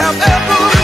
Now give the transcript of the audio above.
have ever